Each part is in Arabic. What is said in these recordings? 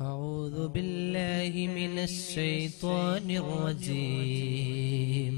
أعوذ بالله من الشيطان الرجيم.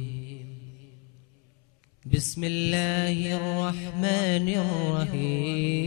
بسم الله الرحمن الرحيم.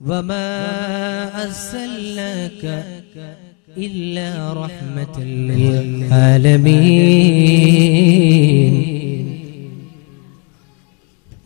وما أرسلناك إلا رحمة للعالمين.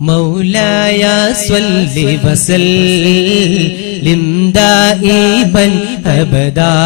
مولاي صل وسلم دائما أبدا.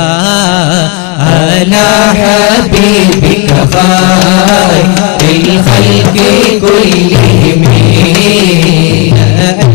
على حبيبك خير الخلق كلهم.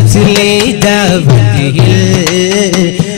أسل دعوته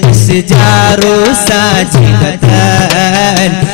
السجار ساجدة.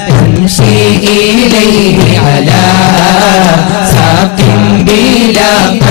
تمشي إليه على ساقي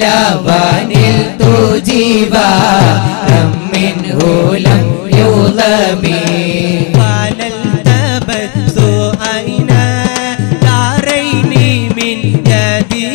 لوانلت جيبا منه لم يظلمي قال التبت أين دارين من يدي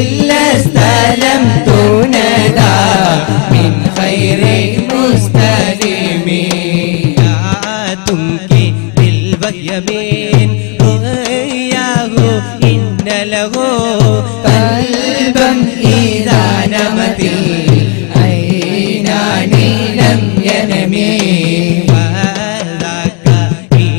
إلا استلمت ندى من خير مستلمي دعاتم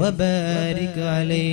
وبارك عليه.